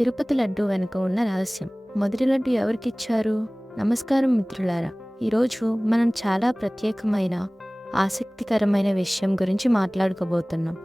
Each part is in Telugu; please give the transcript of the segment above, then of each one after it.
తిరుపతి లడ్డు వెనుక ఉన్న రహస్యం. మొదటి లడ్డు ఎవరికిచ్చారు? నమస్కారం మిత్రులారా ఈరోజు మనం చాలా ప్రత్యేకమైన ఆసక్తికరమైన విషయం గురించి మాట్లాడుకోబోతున్నాం.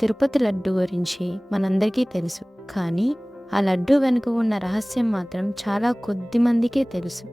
తిరుపతి లడ్డు గురించి మనందరికీ తెలుసు కానీ ఆ లడ్డు వెనుక ఉన్న రహస్యం మాత్రం చాలా కొద్ది మందికే తెలుసు.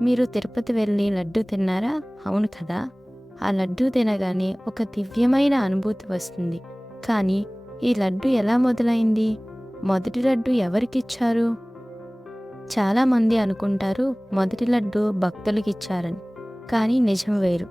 మీరు తిరుపతి వెళ్ళి లడ్డు తిన్నారా? అవును కదా. ఆ లడ్డు తినగానే ఒక దివ్యమైన అనుభూతి వస్తుంది. కానీ ఈ లడ్డు ఎలా మొదలైంది? మొదటి లడ్డు ఎవరికిచ్చారు? చాలామంది అనుకుంటారు మొదటి లడ్డు భక్తులకిచ్చారని కానీ నిజం వేరు.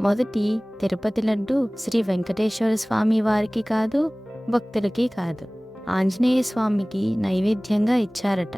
మొదటి తిరుపతి లడ్డు శ్రీ వెంకటేశ్వర స్వామి వారికి కాదు భక్తులకి కాదు. ఆంజనేయ స్వామికి నైవేద్యంగా ఇచ్చారట.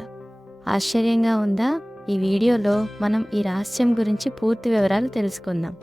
ఆశ్చర్యంగా ఉందా? ఈ వీడియోలో మనం ఈ రహస్యం గురించి పూర్తి వివరాలు తెలుసుకుందాం.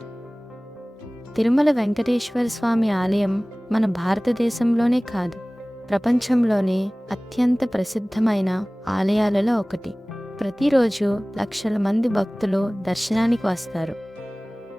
తిరుమల వెంకటేశ్వర స్వామి ఆలయం మన భారతదేశంలోనే కాదు. ప్రపంచంలోనే అత్యంత ప్రసిద్ధమైన ఆలయాలలో ఒకటి. ప్రతిరోజు లక్షల మంది భక్తులు దర్శనానికి వస్తారు.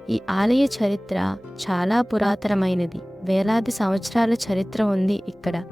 ఈ ఆలయ చరిత్ర చాలా పురాతనమైనది. వేలాది సంవత్సరాల చరిత్ర ఉంది ఇక్కడ.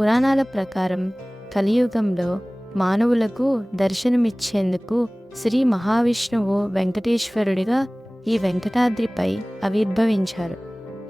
పురాణాల ప్రకారం కలియుగంలో మానవులకు దర్శనమిచ్చేందుకు శ్రీ మహావిష్ణువు వెంకటేశ్వరుడిగా ఈ వెంకటాద్రిపై ఆవిర్భవించారు.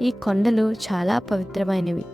ఈ కొండలు చాలా పవిత్రమైనవి.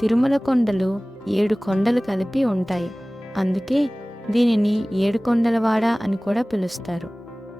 తిరుమల కొండలు ఏడు కొండలు కలిపి ఉంటాయి. అందుకే దీనిని ఏడు కొండలవాడ అని కూడా పిలుస్తారు.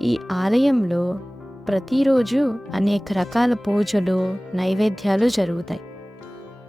ఈ ఆలయంలో ప్రతిరోజు అనేక రకాల పూజలు నైవేద్యాలు జరుగుతాయి.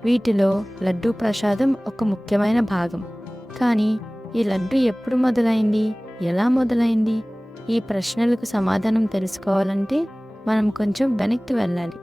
వీటిలో లడ్డూ ప్రసాదం ఒక ముఖ్యమైన భాగం. కానీ ఈ లడ్డు ఎప్పుడు మొదలైంది? ఎలా మొదలైంది? ఈ ప్రశ్నలకు సమాధానం తెలుసుకోవాలంటే మనం కొంచెం వెనక్కి వెళ్ళాలి.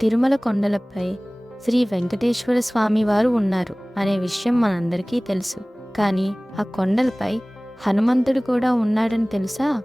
తిరుమల కొండలపై శ్రీ వెంకటేశ్వర స్వామి వారు ఉన్నారు అనే విషయం మనందరికీ తెలుసు. కానీ ఆ కొండలపై హనుమంతుడు కూడా ఉన్నాడని తెలుసా?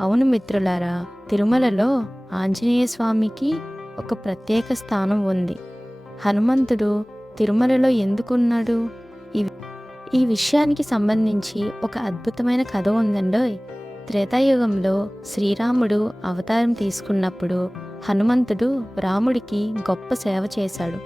అవును మిత్రులారా తిరుమలలో ఆంజనేయ స్వామికి ఒక ప్రత్యేక స్థానం ఉంది. హనుమంతుడు తిరుమలలో ఎందుకున్నాడు? ఈ విషయానికి సంబంధించి ఒక అద్భుతమైన కథ ఉందండోయ్. త్రేతాయుగంలో శ్రీరాముడు అవతారం తీసుకున్నప్పుడు హనుమంతుడు రాముడికి గొప్ప సేవ చేశాడు.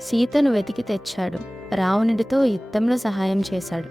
సీతను వెతికి తెచ్చాడు. రావణుడితో యుద్ధంలో సహాయం చేశాడు.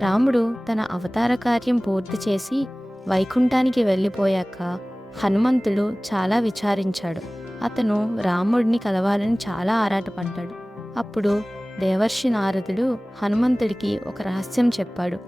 రాముడు తన అవతార కార్యం పూర్తి చేసి వైకుంఠానికి వెళ్ళిపోయాక హనుమంతుడు చాలా విచారించాడు. అతను రాముడిని కలవాలని చాలా ఆరాటపడ్డాడు. అప్పుడు దేవర్షి నారదుడు హనుమంతుడికి ఒక రహస్యం చెప్పాడు.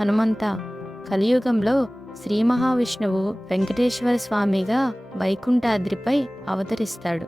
హనుమంత కలియుగంలో శ్రీ మహావిష్ణువు వెంకటేశ్వర స్వామిగా వైకుంఠాద్రిపై అవతరిస్తాడు.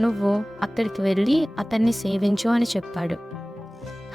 నువ్వు అక్కడికి వెళ్ళి అతన్ని సేవించు అని చెప్పాడు.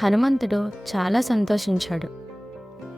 హనుమంతుడు చాలా సంతోషించాడు.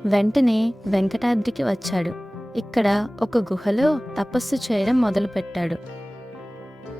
వెంటనే వెంకటాద్రికి వచ్చాడు. ఇక్కడ ఒక గుహలో తపస్సు చేయడం మొదలుపెట్టాడు.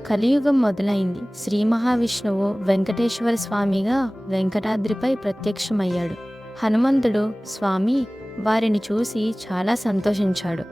కలియుగం మొదలైంది. శ్రీ మహావిష్ణువు వెంకటేశ్వర స్వామిగా వెంకటాద్రిపై ప్రత్యక్షమయ్యాడు. హనుమంతుడు స్వామి వారిని చూసి చాలా సంతోషించాడు.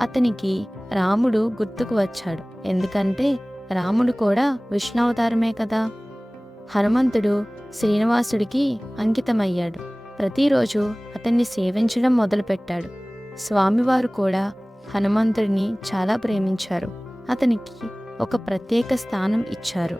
అతనికి రాముడు గుర్తుకు వచ్చాడు. ఎందుకంటే రాముడు కూడా విష్ణావతారమే కదా. హనుమంతుడు శ్రీనివాసుడికి అంకితమయ్యాడు. ప్రతిరోజు అతన్ని సేవించడం మొదలుపెట్టాడు. స్వామివారు కూడా హనుమంతుడిని చాలా ప్రేమించారు. అతనికి ఒక ప్రత్యేక స్థానం ఇచ్చారు.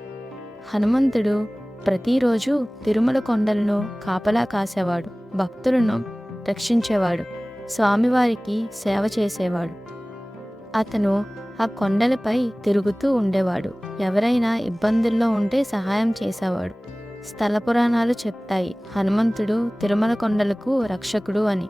హనుమంతుడు ప్రతిరోజు తిరుమల కొండలను కాపలా కాసేవాడు. భక్తులను రక్షించేవాడు. స్వామివారికి సేవ చేసేవాడు. అతను ఆ కొండలపై తిరుగుతూ ఉండేవాడు. ఎవరైనా ఇబ్బందుల్లో ఉంటే సహాయం చేసేవాడు. స్థల పురాణాలు చెప్తాయి. హనుమంతుడు తిరుమల కొండలకు రక్షకుడు అని.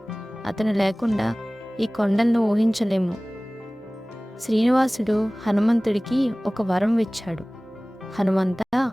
అతను లేకుండా ఈ కొండలను ఊహించలేము. శ్రీనివాసుడు హనుమంతుడికి ఒక వరం ఇచ్చాడు హనుమంత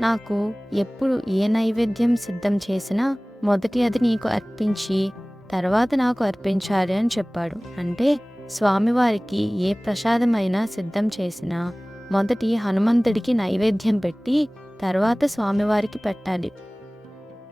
నాకు ఎప్పుడు ఏ నైవేద్యం సిద్ధం చేసినా మొదటి అది నీకు అర్పించి తర్వాత నాకు అర్పించాలి అని చెప్పాడు. అంటే స్వామివారికి ఏ ప్రసాదమైనా సిద్ధం చేసినా మొదటి హనుమంతుడికి నైవేద్యం పెట్టి తర్వాత స్వామివారికి పెట్టాలి.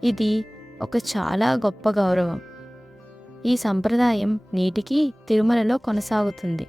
ఇది ఒక చాలా గొప్ప గౌరవం. ఈ సంప్రదాయం నేటికి తిరుమలలో కొనసాగుతుంది.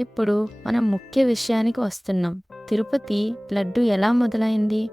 ఇప్పుడు మనం ముఖ్య విషయానికి వస్తున్నాం. తిరుపతి లడ్డు ఎలా మొదలైంది?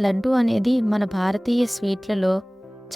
లడ్డు అనేది మన భారతీయ స్వీట్లలో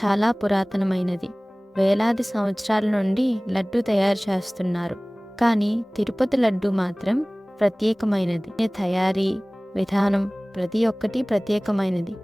చాలా పురాతనమైనది. వేలాది సంవత్సరాల నుండి లడ్డు తయారు చేస్తున్నారు. కానీ తిరుపతి లడ్డు మాత్రం ప్రత్యేకమైనది. తయారీ విధానం ప్రతి ఒక్కటి ప్రత్యేకమైనది.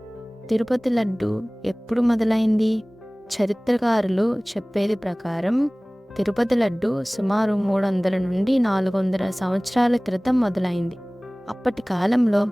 తిరుపతి లడ్డు ఎప్పుడు మొదలైంది? చరిత్రకారులు చెప్పేది ప్రకారం తిరుపతి లడ్డు సుమారు మూడు వందల నుండి నాలుగు వందల సంవత్సరాల క్రితం మొదలైంది. అప్పటి కాలంలో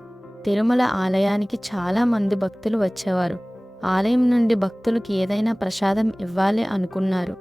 తిరుమల ఆలయానికి చాలా మంది భక్తులు వచ్చేవారు. ఆలయం నుండి భక్తులకు ఏదైనా ప్రసాదం ఇవ్వాలి అనుకున్నారు.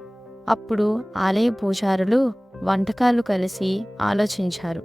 అప్పుడు ఆలయ పూజారులు వంటకాలు కలిసి ఆలోచించారు.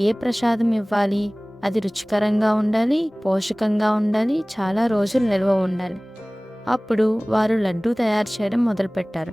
ఏ ప్రసాదం ఇవ్వాలి? అది రుచికరంగా ఉండాలి పోషకంగా ఉండాలి చాలా రోజులు నిల్వ ఉండాలి. అప్పుడు వారు లడ్డూ తయారు చేయడం మొదలుపెట్టారు.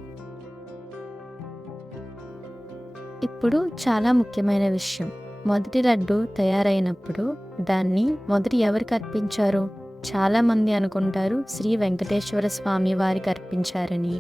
ఇప్పుడు చాలా ముఖ్యమైన విషయం. మొదటి లడ్డు తయారైనప్పుడు దాన్ని మొదటి ఎవరికి అర్పించారు? చాలామంది అనుకుంటారు శ్రీ వెంకటేశ్వర స్వామి వారికి అర్పించారని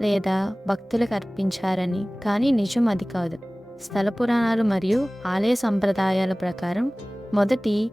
లేదా భక్తులకు అర్పించారని కానీ నిజం అది కాదు. స్థల పురాణాలు మరియు ఆలయ సంప్రదాయాల ప్రకారం మొదటి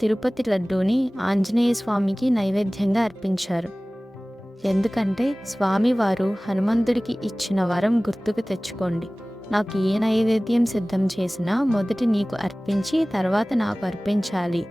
తిరుపతి లడ్డూని ఆంజనేయ స్వామికి నైవేద్యంగా అర్పించారు. ఎందుకంటే స్వామివారు హనుమంతుడికి ఇచ్చిన వరం గుర్తుకు తెచ్చుకోండి. నాకు ఏ నైవేద్యం సిద్ధం చేసినా మొదటి నీకు అర్పించి తర్వాత నాకు అర్పించాలి.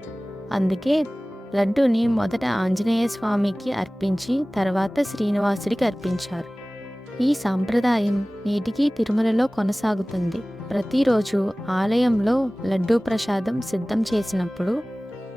అందుకే లడ్డూని మొదట ఆంజనేయ స్వామికి అర్పించి తర్వాత శ్రీనివాసుడికి అర్పించారు. ఈ సాంప్రదాయం నేటికి తిరుమలలో కొనసాగుతుంది. ప్రతిరోజు ఆలయంలో లడ్డూ ప్రసాదం సిద్ధం చేసినప్పుడు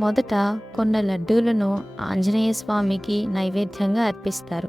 మొదట కొన్ని లడ్డూలను ఆంజనేయ స్వామికి నైవేద్యంగా అర్పిస్తారు.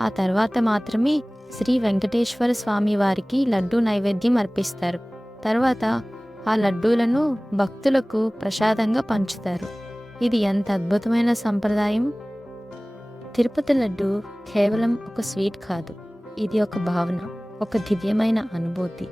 ఆ తర్వాత మాత్రమే శ్రీ వెంకటేశ్వర స్వామి వారికి లడ్డూ నైవేద్యం అర్పిస్తారు. తర్వాత ఆ లడ్డూలను భక్తులకు ప్రసాదంగా పంచుతారు. ఇది ఎంత అద్భుతమైన సంప్రదాయం? తిరుపతి లడ్డు కేవలం ఒక స్వీట్ కాదు. ఇది ఒక భావన ఒక దివ్యమైన అనుభూతి.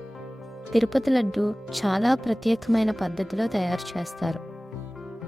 తిరుపతి లడ్డు చాలా ప్రత్యేకమైన పద్ధతిలో తయారు చేస్తారు.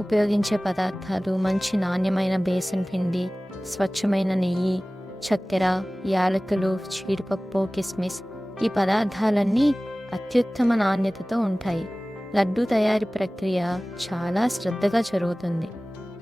ఉపయోగించే పదార్థాలు మంచి నాణ్యమైన బేసన్ పిండి స్వచ్ఛమైన నెయ్యి చక్కెర యాలకులు జీడిపప్పు కిస్మిస్ ఈ పదార్థాలన్నీ అత్యుత్తమ నాణ్యతతో ఉంటాయి. లడ్డు తయారీ ప్రక్రియ చాలా శ్రద్ధగా జరుగుతుంది.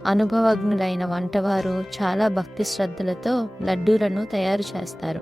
అనుభవజ్ఞులైన వంటవారు చాలా భక్తి శ్రద్ధలతో లడ్డూలను తయారు చేస్తారు.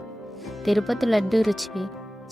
తిరుపతి లడ్డు రుచి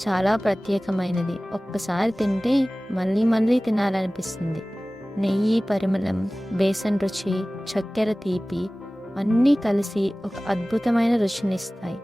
చాలా ప్రత్యేకమైనది. ఒక్కసారి తింటే మళ్ళీ మళ్ళీ తినాలనిపిస్తుంది. నెయ్యి పరిమళం బేసన్ రుచి చక్కెర తీపి అన్నీ కలిసి ఒక అద్భుతమైన రుచినిస్తాయి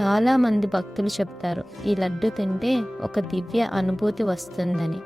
చాలామంది భక్తులు చెప్తారు ఈ లడ్డు తింటే ఒక దివ్య అనుభూతి వస్తుందని.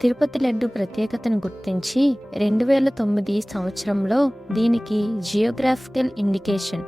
తిరుపతి లడ్డు ప్రత్యేకతను గుర్తించి రెండు వేల తొమ్మిది సంవత్సరంలో దీనికి జియోగ్రాఫికల్ ఇండికేషన్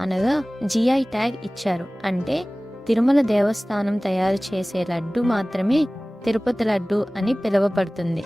అనగా జిఐ ట్యాగ్ ఇచ్చారు. అంటే తిరుమల దేవస్థానం తయారు చేసే లడ్డు మాత్రమే తిరుపతి లడ్డు అని పిలువబడుతుంది.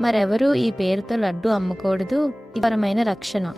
మరెవరూ ఈ పేరుతో లడ్డు అమ్మకూడదు పరమైన రక్షణ.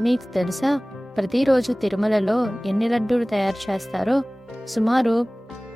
మీకు తెలుసా ప్రతిరోజు తిరుమలలో ఎన్ని లడ్డూలు తయారు చేస్తారో? సుమారు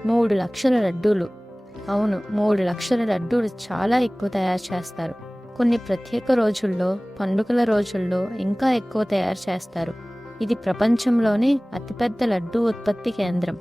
మూడు లక్షల లడ్డూలు. అవును మూడు లక్షల లడ్డూలు చాలా ఎక్కువ తయారు చేస్తారు. కొన్ని ప్రత్యేక రోజుల్లో పండుగల రోజుల్లో ఇంకా ఎక్కువ తయారు చేస్తారు. ఇది ప్రపంచంలోనే అతిపెద్ద లడ్డూ ఉత్పత్తి కేంద్రం.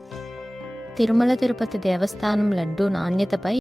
తిరుమల తిరుపతి దేవస్థానం లడ్డూ నాణ్యతపై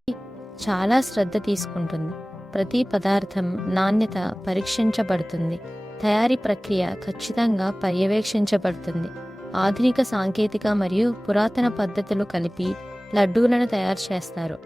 చాలా శ్రద్ధ తీసుకుంటుంది. ప్రతి పదార్థం నాణ్యత పరీక్షించబడుతుంది. తయారీ ప్రక్రియ ఖచ్చితంగా పర్యవేక్షించబడుతుంది. ఆధునిక సాంకేతిక మరియు పురాతన పద్ధతులు కలిపి లడ్డూలను తయారు చేస్తారు.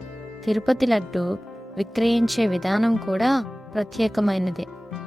తిరుపతి లడ్డు విక్రయించే విధానం కూడా ప్రత్యేకమైనది.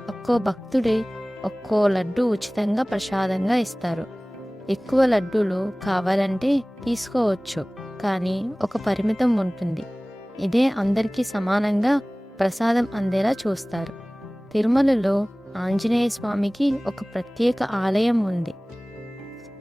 ఒక్కో భక్తుడి ఒక్కో లడ్డు ఉచితంగా ప్రసాదంగా ఇస్తారు. ఎక్కువ లడ్డూలు కావాలంటే తీసుకోవచ్చు కానీ ఒక పరిమితం ఉంటుంది. ఇదే అందరికీ సమానంగా ప్రసాదం అందేలా చూస్తారు. తిరుమలలో ఆంజనేయ స్వామికి ఒక ప్రత్యేక ఆలయం ఉంది.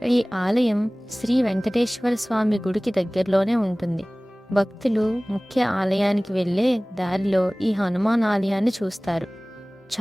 ఈ ఆలయం శ్రీ వెంకటేశ్వర స్వామి గుడికి దగ్గరలోనే ఉంటుంది. భక్తులు ముఖ్య ఆలయానికి వెళ్ళే దారిలో ఈ హనుమాన్ ఆలయాన్ని చూస్తారు.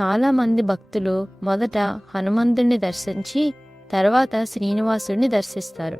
చాలా మంది భక్తులు మొదట హనుమంతుడిని దర్శించి తర్వాత శ్రీనివాసుడిని దర్శిస్తారు.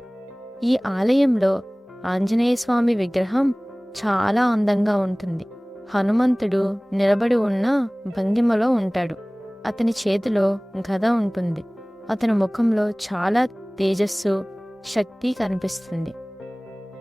ఈ ఆలయంలో ఆంజనేయ స్వామి విగ్రహం చాలా అందంగా ఉంటుంది. హనుమంతుడు నిలబడి ఉన్న భంగిమలో ఉంటాడు. అతని చేతిలో గద ఉంటుంది. అతని ముఖంలో చాలా తేజస్సు శక్తి కనిపిస్తుంది.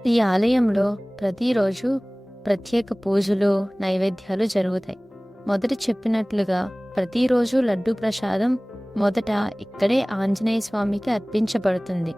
ఈ ఆలయంలో ప్రతిరోజు ప్రత్యేక పూజలు నైవేద్యాలు జరుగుతాయి. మొదట చెప్పినట్లుగా ప్రతిరోజు లడ్డు ప్రసాదం మొదట ఇక్కడే ఆంజనేయ స్వామికి అర్పించబడుతుంది.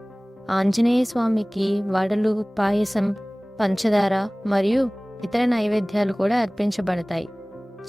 ఆంజనేయ స్వామికి వడలు పాయసం పంచదార మరియు ఇతర నైవేద్యాలు కూడా అర్పించబడతాయి.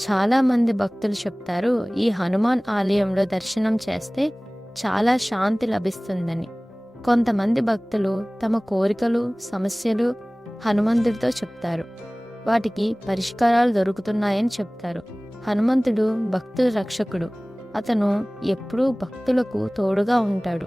చాలామంది భక్తులు చెప్తారు ఈ హనుమాన్ ఆలయంలో దర్శనం చేస్తే చాలా శాంతి లభిస్తుందని. కొంతమంది భక్తులు తమ కోరికలు సమస్యలు హనుమంతుడితో చెప్తారు. వాటికి పరిష్కారాలు దొరుకుతున్నాయని చెప్తారు. హనుమంతుడు భక్తుల రక్షకుడు. అతను ఎప్పుడూ భక్తులకు తోడుగా ఉంటాడు.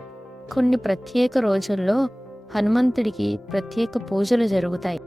కొన్ని ప్రత్యేక రోజుల్లో హనుమంతుడికి ప్రత్యేక పూజలు జరుగుతాయి.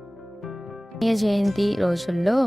జయంతి రోజుల్లో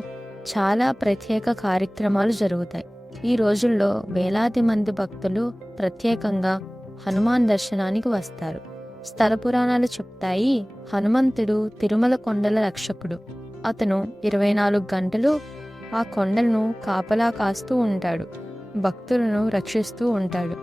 చాలా ప్రత్యేక కార్యక్రమాలు జరుగుతాయి. ఈ రోజుల్లో వేలాది మంది భక్తులు ప్రత్యేకంగా హనుమాన్ దర్శనానికి వస్తారు. స్థల పురాణాలు చెప్తాయి. హనుమంతుడు తిరుమల కొండల రక్షకుడు. అతను ఇరవై నాలుగు గంటలు ఆ కొండలను కాపలా కాస్తూ ఉంటాడు. భక్తులను రక్షిస్తూ ఉంటాడు.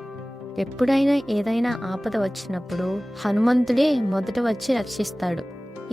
ఎప్పుడైనా ఏదైనా ఆపద వచ్చినప్పుడు హనుమంతుడే మొదట వచ్చి రక్షిస్తాడు.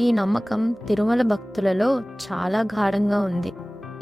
ఈ నమ్మకం తిరుమల భక్తులలో చాలా గాఢంగా ఉంది.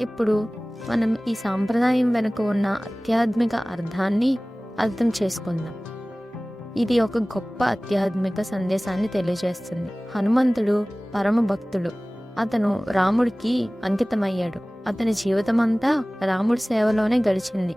ఇప్పుడు మనం ఈ సాంప్రదాయం వెనుక ఉన్న ఆధ్యాత్మిక అర్థాన్ని అర్థం చేసుకుందాం. ఇది ఒక గొప్ప ఆధ్యాత్మిక సందేశాన్ని తెలియజేస్తుంది. హనుమంతుడు పరమ భక్తుడు అతను రాముడికి అంకితమయ్యాడు. అతని జీవితమంతా రాముడి సేవలోనే గడిచింది.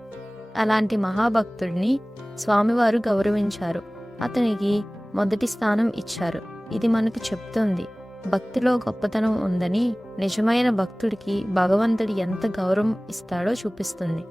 అలాంటి మహాభక్తుడిని స్వామివారు గౌరవించారు. అతనికి మొదటి స్థానం ఇచ్చారు. ఇది మనకు చెప్తుంది. భక్తిలో గొప్పతనం ఉందని నిజమైన భక్తుడికి భగవంతుడు ఎంత గౌరవం ఇస్తాడో చూపిస్తుంది.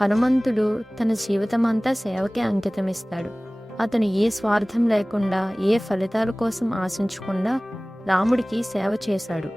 హనుమంతుడు తన జీవితమంతా సేవకే అంకితం ఇస్తాడు అతను ఏ స్వార్థం లేకుండా ఏ ఫలితాల కోసం ఆశించకుండా రాముడికి సేవ చేశాడు.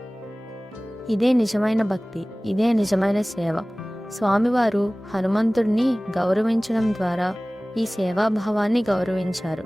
ఇదే నిజమైన భక్తి ఇదే నిజమైన సేవ. స్వామివారు హనుమంతుడిని గౌరవించడం ద్వారా ఈ సేవాభావాన్ని గౌరవించారు.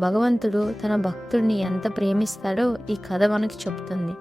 భగవంతుడు తన భక్తుడిని ఎంత ప్రేమిస్తాడో ఈ కథ మనకు చెబుతుంది.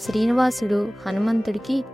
శ్రీనివాసుడు హనుమంతుడికి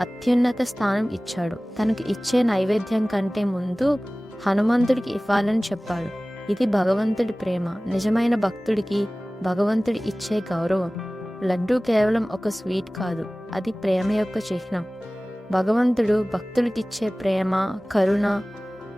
అత్యున్నత స్థానం ఇచ్చాడు. తనకు ఇచ్చే నైవేద్యం కంటే ముందు హనుమంతుడికి ఇవ్వాలని చెప్పాడు. ఇది భగవంతుడి ప్రేమ. నిజమైన భక్తుడికి భగవంతుడి ఇచ్చే గౌరవం. లడ్డు కేవలం ఒక స్వీట్ కాదు అది ప్రేమ యొక్క చిహ్నం. భగవంతుడు భక్తుడికిచ్చే ప్రేమ కరుణ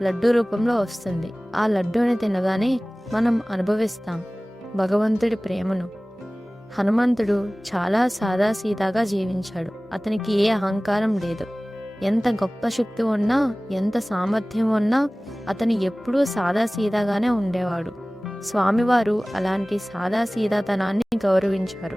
లడ్డు రూపంలో వస్తుంది. ఆ లడ్డూని తినగానే మనం అనుభవిస్తాం భగవంతుడి ప్రేమను. హనుమంతుడు చాలా సాదాసీదాగా జీవించాడు. అతనికి ఏ అహంకారం లేదు. ఎంత గొప్ప శక్తి ఉన్నా ఎంత సామర్థ్యం ఉన్నా అతను ఎప్పుడూ సాదాసీదాగానే ఉండేవాడు. స్వామివారు అలాంటి సాదాసీదాతనాన్ని గౌరవించారు.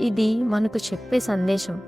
ఇది మనకు చెప్పే సందేశం.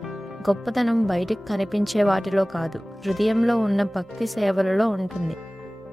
గొప్పతనం బయటికి కనిపించే వాటిలో కాదు హృదయంలో ఉన్న భక్తి సేవలలో ఉంటుంది.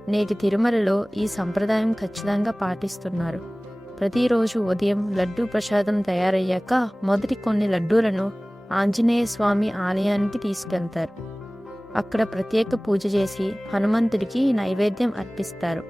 నేటి తిరుమలలో ఈ సంప్రదాయం ఖచ్చితంగా పాటిస్తున్నారు. ప్రతిరోజు ఉదయం లడ్డూ ప్రసాదం తయారయ్యాక మొదటి కొన్ని లడ్డూలను ఆంజనేయ స్వామి ఆలయానికి తీసుకెళ్తారు. అక్కడ ప్రత్యేక పూజ చేసి హనుమంతుడికి నైవేద్యం అర్పిస్తారు.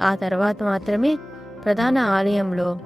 ఆ తర్వాత మాత్రమే ప్రధాన ఆలయంలో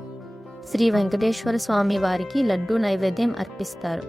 శ్రీ వెంకటేశ్వర స్వామి వారికి లడ్డూ నైవేద్యం అర్పిస్తారు.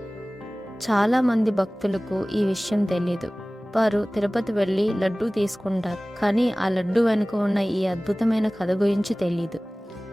చాలామంది భక్తులకు ఈ విషయం తెలియదు వారు తిరుపతి వెళ్ళి లడ్డూ తీసుకుంటారు. కానీ ఆ లడ్డు వెనుక ఉన్న ఈ అద్భుతమైన కథ గురించి తెలియదు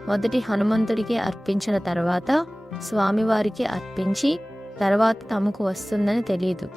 మొదటి హనుమంతుడికి అర్పించిన తర్వాత స్వామివారికి అర్పించి తర్వాత తమకు వస్తుందని తెలియదు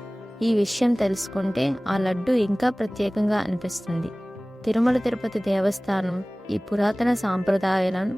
ఈ విషయం తెలుసుకుంటే ఆ లడ్డు ఇంకా ప్రత్యేకంగా అనిపిస్తుంది. తిరుమల తిరుపతి దేవస్థానం ఈ పురాతన సాంప్రదాయాలను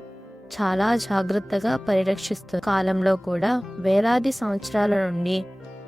చాలా జాగ్రత్తగా పరిరక్షిస్తూ కాలంలో కూడా వేలాది సంవత్సరాల నుండి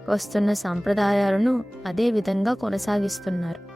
వస్తున్న సాంప్రదాయాలను అదే విధంగా కొనసాగిస్తున్నారు.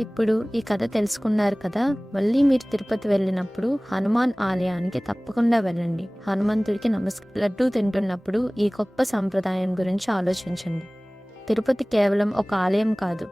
ఇప్పుడు ఈ కథ తెలుసుకున్నారు కదా మళ్ళీ మీరు తిరుపతి వెళ్ళినప్పుడు హనుమాన్ ఆలయానికి తప్పకుండా వెళ్ళండి. హనుమంతుడికి నమస్క లడ్డూ తింటున్నప్పుడు ఈ గొప్ప సంప్రదాయం గురించి ఆలోచించండి. తిరుపతి కేవలం ఒక ఆలయం కాదు.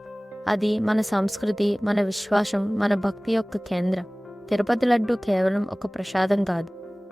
అది మన సంస్కృతి మన విశ్వాసం మన భక్తి యొక్క కేంద్రం. తిరుపతి లడ్డు కేవలం ఒక ప్రసాదం కాదు.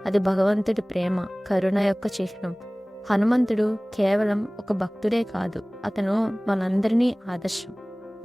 అది భగవంతుడి ప్రేమ కరుణ యొక్క చిహ్నం. హనుమంతుడు కేవలం ఒక భక్తుడే కాదు. అతను మనందరినీ ఆదర్శం.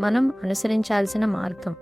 మనం అనుసరించాల్సిన మార్గం.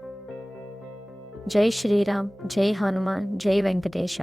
జై శ్రీరామ్ జై హనుమాన్ జై వెంకటేశ.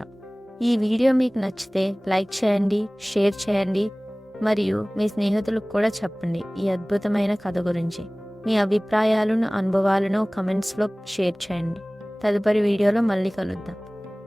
ఈ వీడియో మీకు నచ్చితే లైక్ చేయండి షేర్ చేయండి. మరియు మీ స్నేహితులకు కూడా చెప్పండి ఈ అద్భుతమైన కథ గురించి. మీ అభిప్రాయాలను అనుభవాలను కమెంట్స్లో షేర్ చేయండి. తదుపరి వీడియోలో మళ్ళీ కలుద్దాం.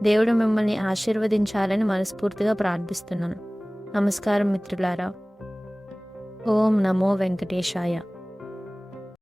దేవుడు మిమ్మల్ని ఆశీర్వదించాలని మనస్ఫూర్తిగా ప్రార్థిస్తున్నాను. నమస్కారం మిత్రులారా. ఓం నమో వెంకటేశాయ.